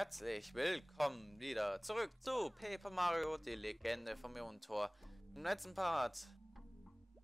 Herzlich willkommen wieder zurück zu Paper Mario, die Legende vom Ionentor. Im letzten Part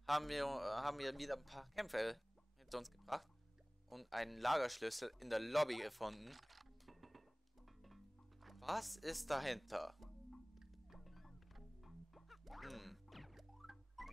haben wir, haben wir wieder ein paar Kämpfe hinter uns gebracht und einen Lagerschlüssel in der Lobby gefunden. Was ist dahinter? Hm.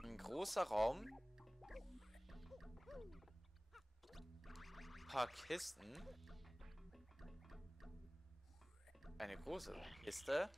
Ein großer Raum. Ein paar Kisten. Eine große Kiste.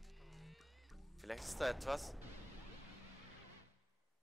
Vielleicht ist da etwas.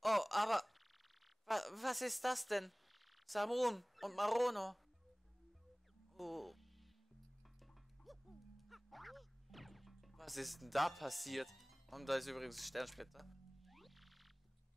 Oh, aber... Wa was ist das denn? Samun und Marono. Oh. Was ist denn da passiert? Und da ist übrigens Sternsplitter.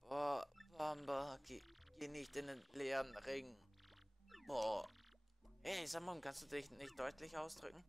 Boah, Bamba, geh, geh nicht in den leeren Ring. Boah. Hey, Samun, kannst du dich nicht deutlich ausdrücken?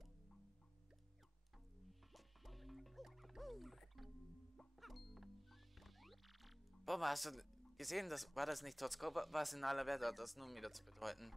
Boah, hast du gesehen, das war das nicht trotz was in aller Welt hat das nun wieder zu bedeuten.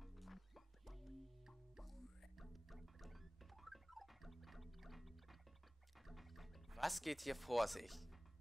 Was geht hier vor sich?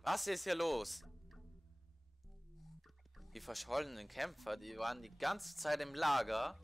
Was ist hier los? Die verschollenen Kämpfer, die waren die ganze Zeit im Lager,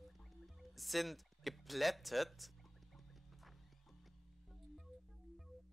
sind geplättet.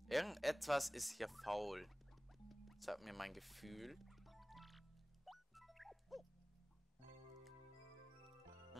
Irgendetwas ist hier faul. Sagt mir mein Gefühl.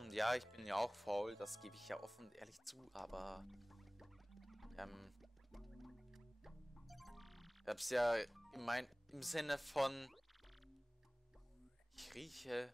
Und ja, ich bin ja auch faul, das gebe ich ja offen und ehrlich zu, aber ähm, ich hab's ja in im Sinne von ich rieche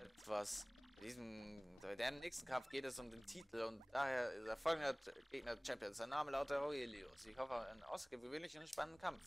etwas. In diesem, bei dem nächsten Kampf geht es um den Titel und daher ist der folgende Gegner Champion. Sein Name lautet Aurelius. Ich hoffe, einen außergewöhnlichen und spannenden Kampf.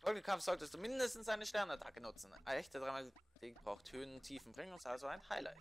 Folgende Kampf solltest du mindestens eine Sternattacke nutzen. Ein echter dreimal braucht Höhen und Tiefen. Bring uns also ein Highlight.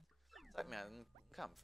Sag mir einen Kampf.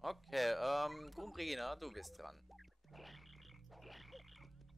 Okay, ähm, Gumbrina, du bist dran.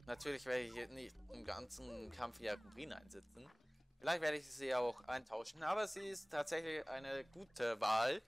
Natürlich werde ich nicht im ganzen Kampf hier Gumbrina einsetzen. Vielleicht werde ich sie auch eintauschen, aber sie ist tatsächlich eine gute Wahl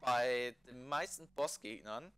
bei den meisten Bossgegnern,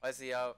weil sie ja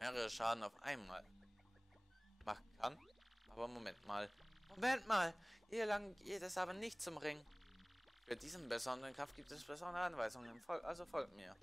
mehrere Schaden auf einmal machen kann. Aber Moment mal. Moment mal! Ihr lang geht es aber nicht zum Ring. Für diesen besonderen Kampf gibt es besondere Anweisungen. also folgt mir.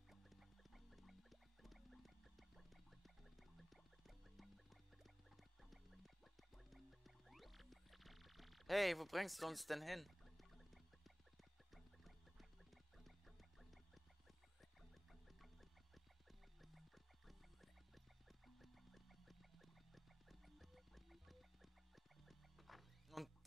Hey, wo bringst du uns denn hin?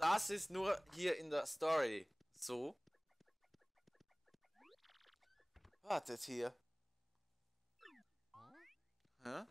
Das ist nur hier in der Story so. Wartet hier. Hä?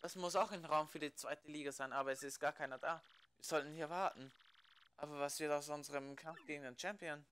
Das muss auch ein Raum für die zweite Liga sein, aber es ist gar keiner da. Wir sollten hier warten. Aber was wird aus unserem Kampf gegen den Champion?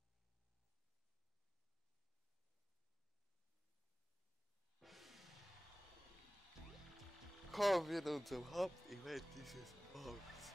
Kommen wir nun zum Hauptevent dieses Abends.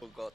Oh Gott.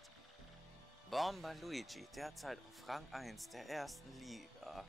Bomber Luigi, derzeit auf Rang 1 der ersten Liga,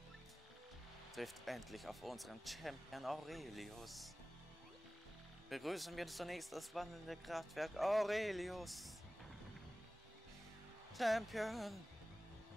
trifft endlich auf unseren Champion Aurelius. Begrüßen wir zunächst das wandelnde Kraftwerk Aurelius. Champion!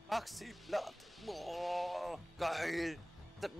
Maxi Blatt! Boah, geil!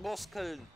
Muskeln!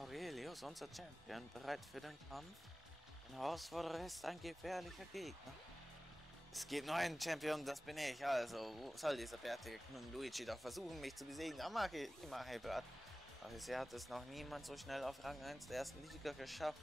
Aurelius, unser Champion, bereit für den Kampf? Ein Herausforderer ist ein gefährlicher Gegner. Es gibt nur einen Champion, das bin ich. Also, wo soll dieser bärtige Knum Luigi doch versuchen, mich zu besiegen? Mache Blatt. Aber bisher hat es noch niemand so schnell auf Rang 1 der ersten Liga geschafft.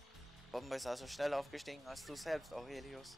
Bombe ist also schnell aufgestiegen als du selbst, Aurelius.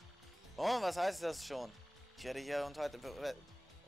Oh, was heißt das schon? Ich werde hier und heute be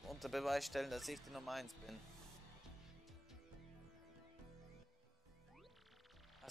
unter Beweis stellen, dass ich die Nummer 1 bin.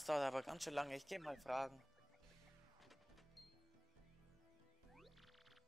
Das dauert aber ganz schön lange. Ich gehe mal fragen.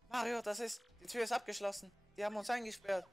Mario, das ist... Die Tür ist abgeschlossen. Die haben uns eingesperrt.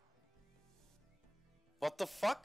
What the fuck?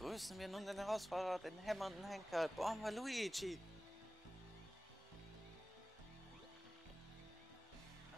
Begrüßen wir nun den Herausforderer, den hämmernden Henker, Bomber Luigi.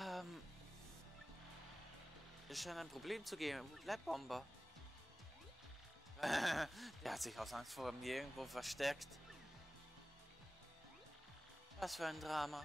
Ähm... Es scheint ein Problem zu geben. Wo bleibt Bomber? der hat sich aus Angst vor mir irgendwo versteckt. Was für ein Drama.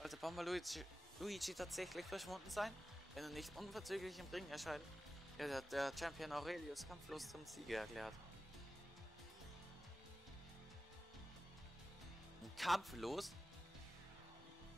Sollte Bomber Luigi, Luigi tatsächlich verschwunden sein, wenn er nicht unverzüglich im Ring erscheint, wird der Champion Aurelius kampflos zum Sieger erklärt. Kampflos?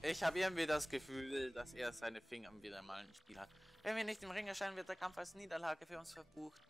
Ich habe irgendwie das Gefühl, dass er seine Finger wieder mal im Spiel hat. Wenn wir nicht im Ring erscheinen, wird der Kampf als Niederlage für uns verbucht.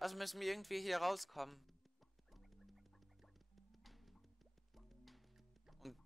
Also müssen wir irgendwie hier rauskommen. Und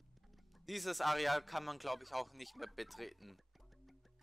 dieses Areal kann man, glaube ich, auch nicht mehr betreten.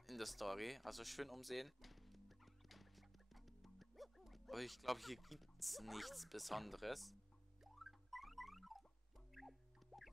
In der Story. Also schön umsehen. Aber ich glaube, hier gibt es nichts Besonderes.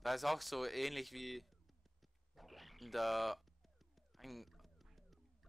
Da ist auch so ähnlich wie in der ein,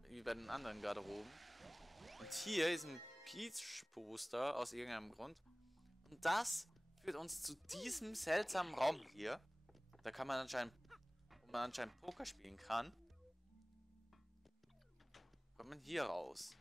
wie bei den anderen Garderoben. Und hier ist ein Peach-Poster aus irgendeinem Grund. Und das führt uns zu diesem seltsamen Raum hier. Da kann man anscheinend, wo man anscheinend Poker spielen kann. Kommt man hier raus.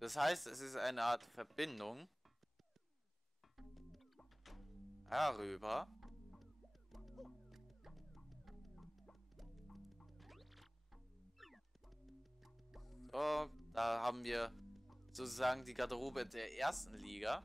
Das heißt, es ist eine Art Verbindung. Darüber. So, da haben wir sozusagen die Garderobe der ersten Liga.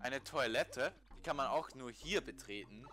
Eine Toilette, die kann man auch nur hier betreten.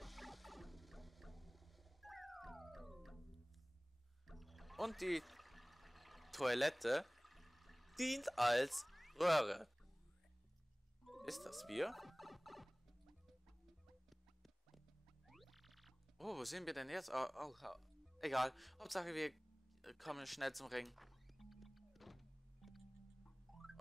Und die Toilette dient als Röhre. Ist das wir? Oh, wo sind wir denn jetzt? Oh, oh. Egal. Hauptsache wir kommen schnell zum Ring.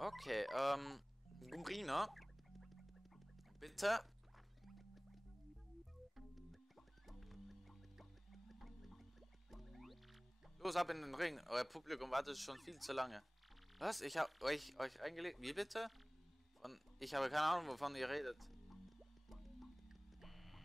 Okay, ähm, Gumbrina. Bitte. Los, ab in den Ring. Euer Publikum wartet schon viel zu lange. Was? Ich habe euch, euch eingelegt? Wie bitte? Und ich habe keine Ahnung, wovon ihr redet.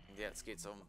Und jetzt geht's um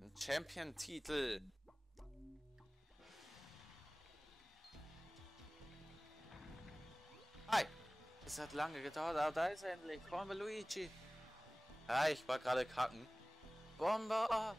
den Champion-Titel. Es hat lange gedauert, aber da ist er endlich. Bomber Luigi. Ja, ich war gerade kacken. Bomber.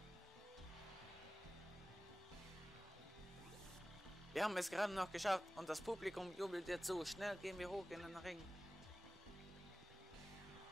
Wir haben es gerade noch geschafft und das Publikum jubelt dir zu. Schnell gehen wir hoch in den Ring.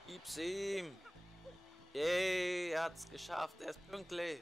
Gib's ihm. Yay, er hat's geschafft. Er ist pünktlich.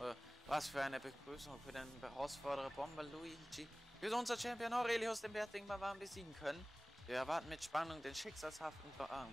Oh, was für eine Begrüßung für den Herausforderer Bomber Luigi. Wird unser Champion Aurelius den Bärtigen Barbaren besiegen können? Wir erwarten mit Spannung den schicksalshaften Kampf.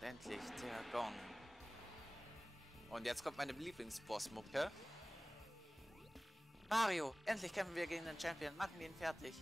Endlich der Gong. Und jetzt kommt meine Lieblingsbossmucke. Mario, endlich kämpfen wir gegen den Champion. Machen wir ihn fertig.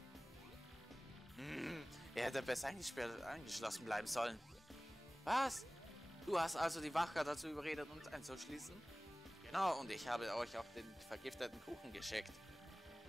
Hm, er hätte besser eingeschlossen bleiben sollen. Was? Du hast also die Wache dazu überredet, uns einzuschließen? Genau, und ich habe euch auch den vergifteten Kuchen geschickt.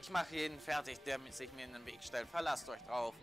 Ich mache jeden fertig, der sich mir in den Weg stellt. Verlasst euch drauf.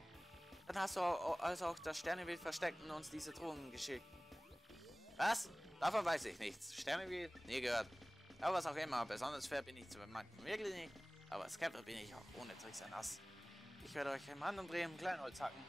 Dann hast du also auch das Sternewild versteckt und uns diese Drohungen geschickt. Was? Davon weiß ich nichts. Sternewild? Nie gehört. Aber was auch immer. Besonders fair bin ich zu manchen wirklich nicht. Aber Skepter bin ich auch ohne Tricks nass. Ich werde euch im Hand umdrehen und Kleinholz hacken.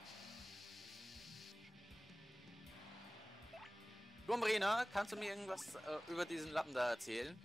Gumbrina, kannst du mir irgendwas äh, über diesen Lappen da erzählen?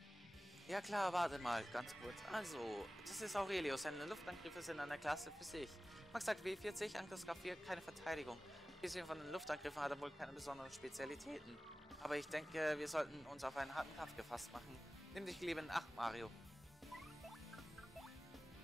Ja klar, warte mal, ganz kurz. Also, das ist Aurelius. Seine Luftangriffe sind an der Klasse für sich. Max sagt W40, Angriffskraft 4, keine Verteidigung. Bisschen von den Luftangriffen hat er wohl keine besonderen Spezialitäten. Aber ich denke, wir sollten uns auf einen harten Kampf gefasst machen. Nimm dich lieber in Acht, Mario.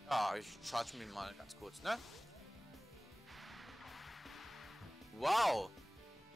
Ja, ich charge mir mal ganz kurz, ne? Wow!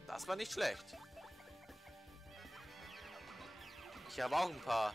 Das war nicht schlecht. Ich habe auch ein paar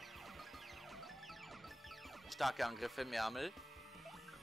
starke Angriffe im Ärmel.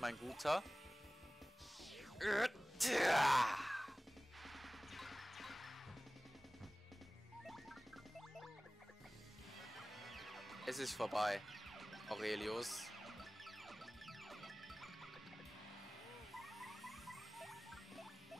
Mein guter. Es ist vorbei, Aurelius.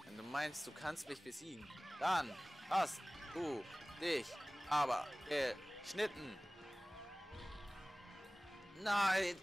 Wenn du meinst, du kannst mich besiegen, dann hast du dich aber geschnitten. Nein,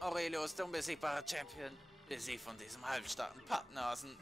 Aurelius, der unbesiegbarer Champion sie von diesem halbstarken Pappnasen.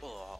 Oh.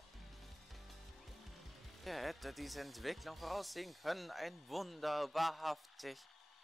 Er hätte diese Entwicklung voraussehen können. Ein Wunder, wahrhaftig.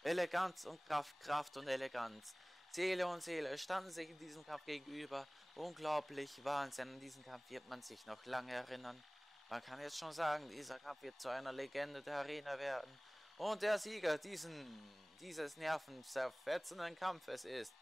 Eleganz und Kraft, Kraft und Eleganz. Seele und Seele standen sich in diesem Kampf gegenüber. Unglaublich Wahnsinn. An diesen Kampf wird man sich noch lange erinnern. Man kann jetzt schon sagen, dieser Kampf wird zu einer Legende der Arena werden. Und der Sieger diesen, dieses nervenzerfetzenden Kampfes ist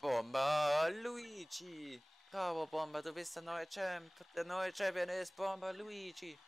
Bomber Luigi. Bravo Bomber, du bist der neue Champ. Der neue Champion ist Bomber Luigi.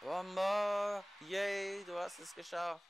Bomber, yay, du hast es geschafft.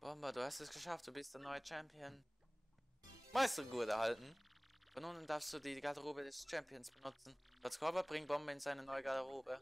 Bomber, du hast es geschafft, du bist der neue Champion. Meistergurt erhalten. Von nun darfst du die Garderobe des Champions benutzen. Platz Korber bringt Bombe in seine neue Garderobe.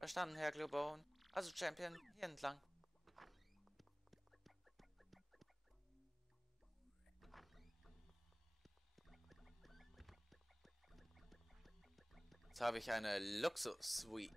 Verstanden, Herr Globone. Also Champion, hier entlang. Jetzt habe ich eine Luxus-Suite.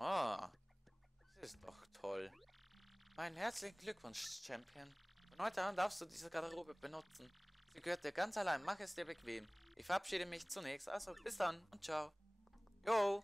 Ah, das ist doch toll. Mein herzlichen Glückwunsch, Champion. Von heute an darfst du diese Garderobe benutzen. Sie gehört dir ganz allein. Mach es dir bequem. Ich verabschiede mich zunächst. Also, bis dann und ciao. Jo.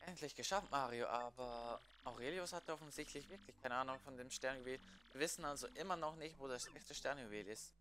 Endlich geschafft, Mario, aber Aurelius hatte offensichtlich wirklich keine Ahnung von dem Sternjuwel. Wir wissen also immer noch nicht, wo das echte Sternjuwel ist.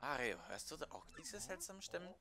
Mario, hörst du da auch diese seltsamen Stimmen?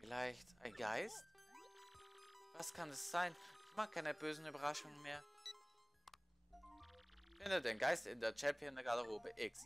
Vielleicht ein Geist? Was kann es sein? Ich mag keine bösen Überraschungen mehr. Finde den Geist in der Champion der Garderobe X.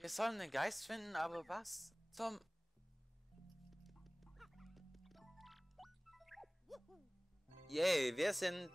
Wir sollen den Geist finden, aber was zum... Yay, wir sind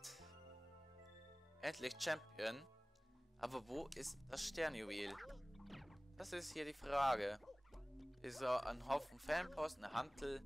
endlich Champion. Aber wo ist das Sternjuwel? Das ist hier die Frage. Ist er ein Haufen Fanpost, eine Hantel?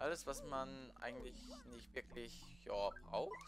Alles, was man eigentlich nicht wirklich ja, braucht.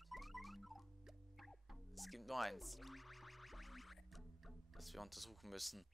Es gibt nur eins wir untersuchen müssen.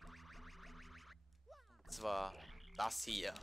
Und zwar das hier.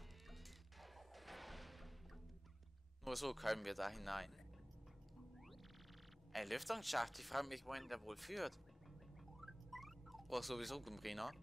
Nur so können wir da hinein. Ein Lüftungsschacht, ich frage mich, wohin der wohl führt. Oh, sowieso Gumbrina.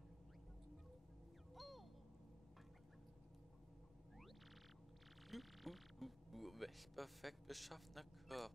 Welch perfekt beschaffener Körper.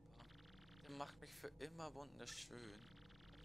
Der macht mich für immer wunderschön.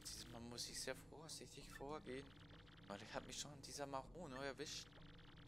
Diesmal muss ich sehr vorsichtig vorgehen, weil ich habe mich schon in dieser Marono erwischt.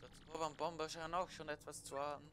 Dazu waren Bomber scheinen auch schon etwas zu haben.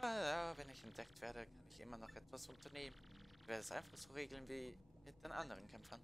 Naja, wenn ich entdeckt werde, kann ich immer noch etwas unternehmen. Ich werde es einfach so regeln wie mit den anderen Kämpfern.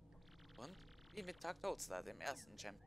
Und wie mit Tag Toadstar, dem ersten Champ.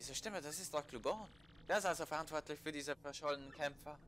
Diese Stimme, das ist doch Clubon. Der ist also verantwortlich für diese verschollenen Kämpfer.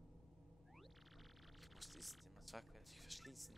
Ich muss dieses Zimmer sorgfältig verschließen.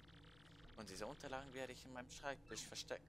Und diese Unterlagen werde ich in meinem Schreibtisch verstecken.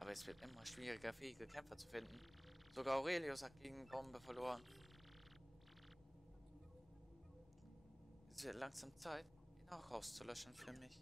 Aber es wird immer schwieriger, fähige Kämpfer zu finden. Sogar Aurelius hat gegen Bombe verloren. Es wird langsam Zeit, auch rauszulöschen für mich.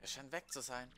Er scheint weg zu sein.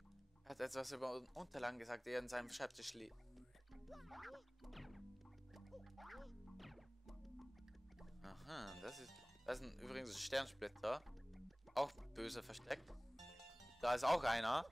Er hat etwas über Unterlagen gesagt, die er in seinem Schreibtisch liegt. Aha, das ist... Das ist übrigens Sternsplitter. Auch böse versteckt. Da ist auch einer.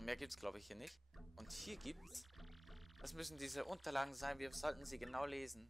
Mehr gibt es, glaube ich, hier nicht. Und hier gibt's... Das müssen diese Unterlagen sein. Wir sollten sie genau lesen.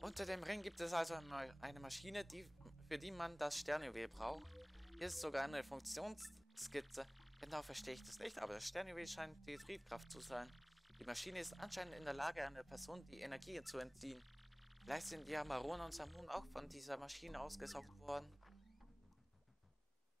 Unter dem Ring gibt es also eine Maschine, die, für die man das Sternjuwel braucht. Hier ist sogar eine Funktionsskizze. Genau verstehe ich das nicht, aber das Sternjuwel scheint die Triebkraft zu sein. Die Maschine ist anscheinend in der Lage, einer Person die Energie zu entziehen. Vielleicht sind die Amarone und Samun auch von dieser Maschine ausgesaugt worden.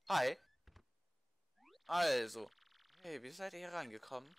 Hi. Also. Hey, wie seid ihr hier reingekommen?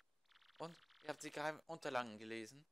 Und ihr habt die geheimen Unterlagen gelesen?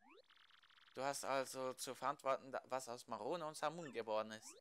Du hast also zu verantworten, was aus Marone und Samun geworden ist.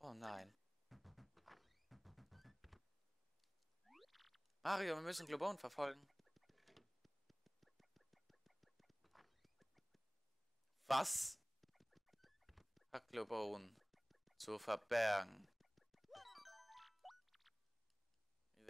Oh nein. Mario, wir müssen Globon verfolgen. Was? Globon zu verbergen.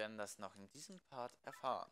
Werden das noch in diesem Part erfahren.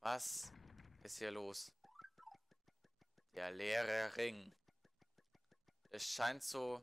Was ist hier los? Der leere Ring. Es scheint so,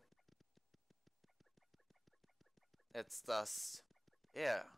jetzt das er,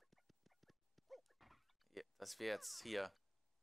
dass wir jetzt hier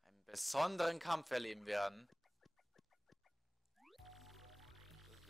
einen besonderen Kampf erleben werden.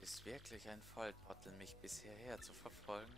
Bist wirklich ein Volltrottel, mich bis hierher zu verfolgen.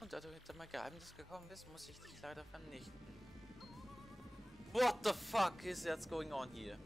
Und da du hinter mein Geheimnis gekommen bist, muss ich dich leider vernichten. What the fuck is jetzt going on here?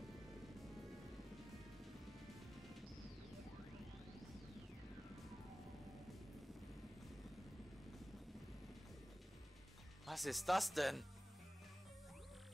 Was ist das denn?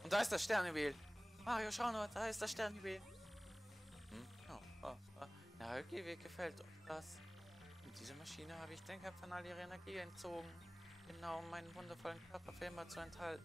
Und da ist das Sternjuwel. Mario, schau nur, da ist das Sternjuwel. Wie gefällt euch das? Mit dieser Maschine habe ich den Kämpfern all ihre Energie entzogen. Genau, um meinen wundervollen Körper für immer zu enthalten.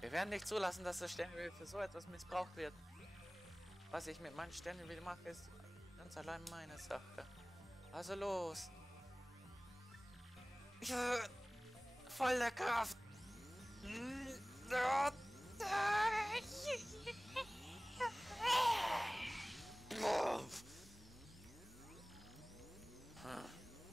Wir werden nicht zulassen, dass das Sternjuwel für so etwas missbraucht wird. Was ich mit meinem Sternjuwel mache, ist ganz allein meine Sache. Also los. Ja, voll der Kraft. Oh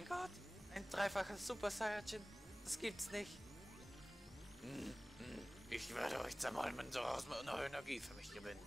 mein Gott, ein dreifacher Super Saiyajin. Das gibt's nicht. Ich werde euch zermalmen, daraus neue Energie für mich gewinnen.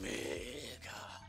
Mega.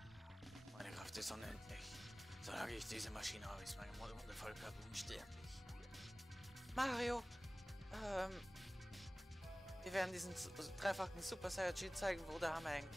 Meine Kraft ist unendlich. Solange ich diese Maschine habe, ist meine wundervolle Körper unsterblich. Mario, ähm, wir werden diesen dreifachen Super Saiyajin zeigen, wo der Hammer hängt.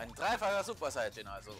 Ein dreifacher Super Saiyajin also.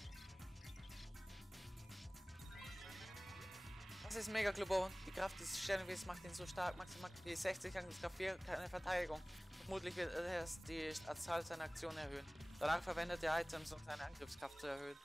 Das ist Mega Globon. Die Kraft des Sternenwesens macht ihn so stark. Maximal die 60 Angriffskraft 4, keine Verteidigung. Vermutlich wird er erst die Zahl seiner Aktionen erhöhen. Danach verwendet er Items, um seine Angriffskraft zu erhöhen.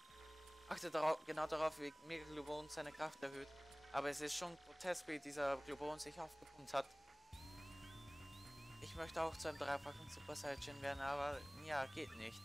Achte darauf, genau darauf, wie Mega Globon seine Kraft erhöht. Aber es ist schon grotesk, wie dieser Globon sich aufgepumpt hat. Ich möchte auch zu einem dreifachen Super Saiyajin werden, aber ja, geht nicht.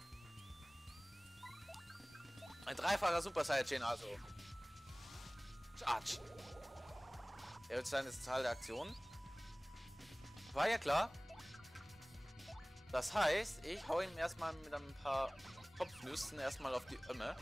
Ein dreifacher Super Saiyajin also. Charge. Erhöht seine Zahl der Aktionen. War ja klar. Das heißt, ich hau ihm erstmal mit ein paar Kopfnüssen erstmal auf die Ömme.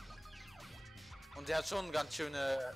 Und der hat schon ganz schöne...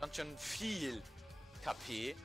Ganz schön viel KP.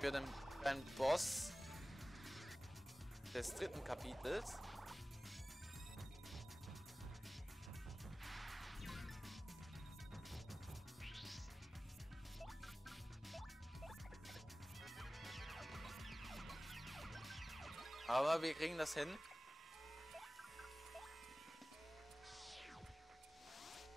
Für den, den Boss des dritten Kapitels. Aber wir kriegen das hin.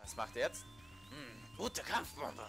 Was macht er jetzt? Hm, gute Kampfbombe.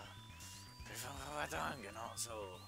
Wir fangen weiter an, genau so.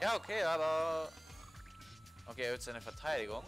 Ja, okay, aber... Okay, er wird seine Verteidigung.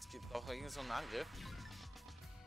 Es gibt auch irgendeinen so einen Angriff,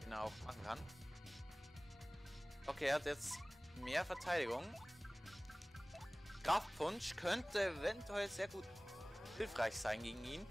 den er auch machen kann. Okay, er hat jetzt mehr Verteidigung. Kraftpunsch könnte eventuell sehr gut hilfreich sein gegen ihn.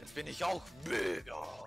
Jetzt bin ich auch mega.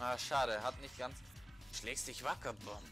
Ah, schade, hat nicht ganz... Schlägst dich wacker, Bomb.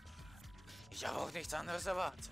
Ich habe auch nichts anderes erwartet.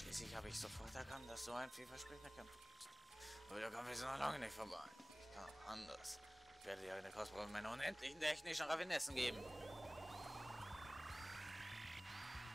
Schließlich habe ich sofort erkannt, dass du ein vielversprechender Kämpfer bist. Aber der Kampf ist noch lange nicht vorbei anders. Ich werde dir eine Kostprobe meiner unendlichen technischen Raffinessen geben.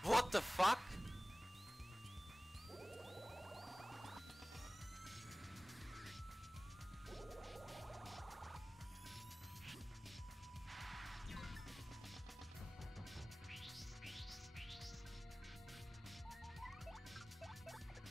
What the fuck?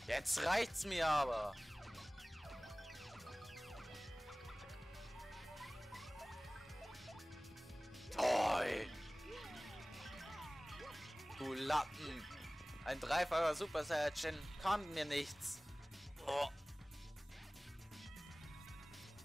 Jetzt reicht's mir aber. Ein dreifacher Super Saiyan kann mir nichts. Oh.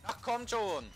Ach komm schon.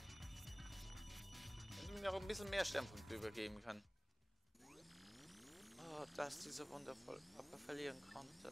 Wenn du mir auch ein bisschen mehr Sternpunkte übergeben kann. Oh, dass diese wundervoll Papa verlieren konnte.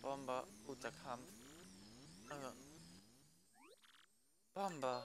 Bomber, guter Kampf. Äh. Bomber.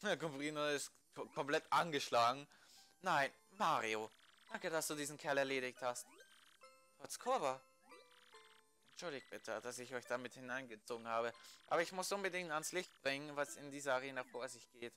Ja, Comprino ist komplett angeschlagen. Nein, Mario. Danke, dass du diesen Kerl erledigt hast. Trotz Kurva. Entschuldigt bitte, dass ich euch damit hineingezogen habe. Aber ich muss unbedingt ans Licht bringen, was in dieser Arena vor sich geht.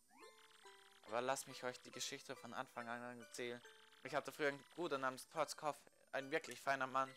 Aber lasst mich euch die Geschichte von Anfang an erzählen. Ich hatte früher einen Bruder namens Totzkopf, ein wirklich feiner Mann.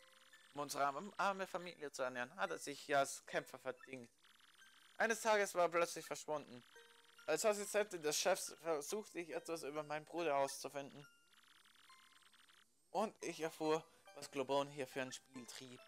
Um unsere arme Familie zu ernähren, hat er sich ja als Kämpfer verdient. Eines Tages war er plötzlich verschwunden. Als Assistentin des Chefs versuchte ich etwas über meinen Bruder auszufinden. Und ich erfuhr, was Globon hier für ein Spiel trieb.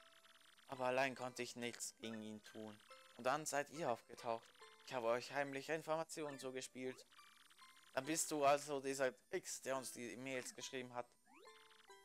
Aber allein konnte ich nichts gegen ihn tun. Und dann seid ihr aufgetaucht. Ich habe euch heimliche Informationen zugespielt. Dann bist du also dieser X, der uns die E-Mails geschrieben hat.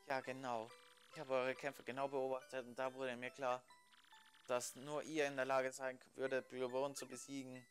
Ja, genau. Ich habe eure Kämpfe genau beobachtet und da wurde mir klar, dass nur ihr in der Lage sein würdet, Globon zu besiegen.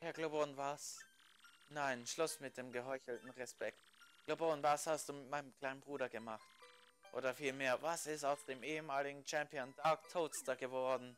Herr Globon, was? Nein, Schluss mit dem geheuchelten Respekt. Globon, was hast du mit meinem kleinen Bruder gemacht? Oder vielmehr, was ist aus dem ehemaligen Champion Dark Toadster geworden?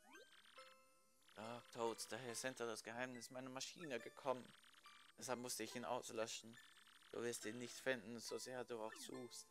Dark Toadster ist hinter das Geheimnis meiner Maschine gekommen. Deshalb musste ich ihn auslöschen. Du wirst ihn nicht finden, so sehr du auch suchst.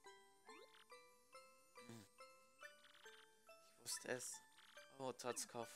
Hm. Ich wusste es. Oh, Totzkopf.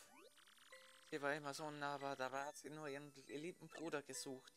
Sie war immer so nahbar, dabei hat sie nur ihren geliebten Bruder gesucht.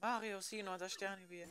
Mario, Sino, der Sternenjuwel.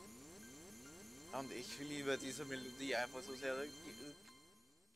Und ich liebe diese Melodie einfach so sehr.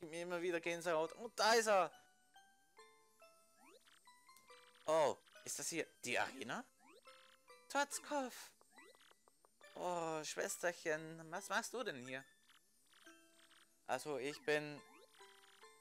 Gib mir immer wieder Gänsehaut. Und da ist er! Oh, ist das hier die Arena? Totzkopf! Oh, Schwesterchen, was machst du denn hier? Also, ich bin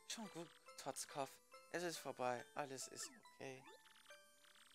schon gut, Totzkopf. Es ist vorbei, alles ist okay.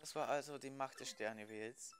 Das war also die Macht des Sternewähls.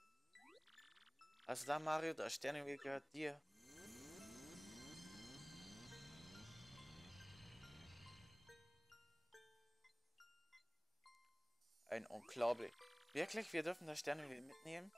Also da, Mario, das Sternenweg gehört dir. Ein unglaublich. Wirklich, wir dürfen das Sternenweg mitnehmen?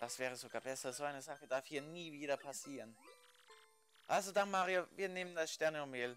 Das wäre sogar besser. So eine Sache darf hier nie wieder passieren. Also dann, Mario, wir nehmen das Sternenmehl.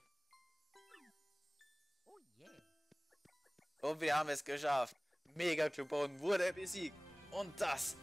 Und wir haben es geschafft. Mega Clubon wurde besiegt. Und das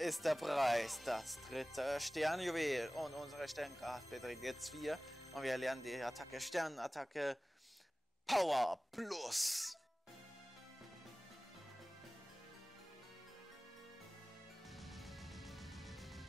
ist der Preis. Das dritte Sternjuwel. Und unsere Sternkraft beträgt jetzt 4. Und wir lernen die Attacke Sternattacke Power Plus.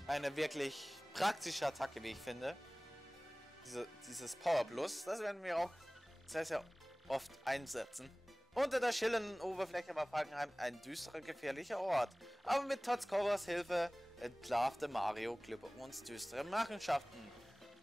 Eine wirklich praktische Attacke, wie ich finde. Diese, dieses Power Plus, das werden wir auch sehr, sehr oft einsetzen. Unter der schillernden Oberfläche war Falkenheim ein düsterer, gefährlicher Ort. Aber mit Totzkovas Hilfe entlarvte Mario Glibberons düstere Machenschaften.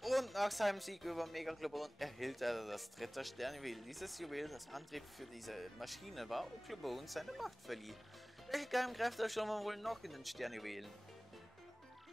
Und nach seinem Sieg über Mega Glibberon erhielt er das dritte Sternjuwel. Dieses Juwel, das Antrieb für diese Maschine war und Glibberon seine Macht verlieh. Welche geheimen Kräfte schlummern wohl noch in den Sternjuwelen?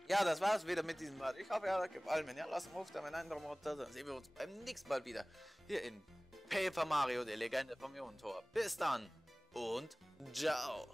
Ja, das war's wieder mit diesem Mal. Ich hoffe, er hat gefallen. Wenn ja, lasst einen Hof da, Daumen runter. Dann sehen wir uns beim nächsten Mal wieder. Hier in Paper Mario, der Legende vom Ionentor. Bis dann und ciao.